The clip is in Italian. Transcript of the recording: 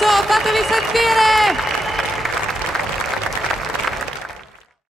applauso, fateli sentire!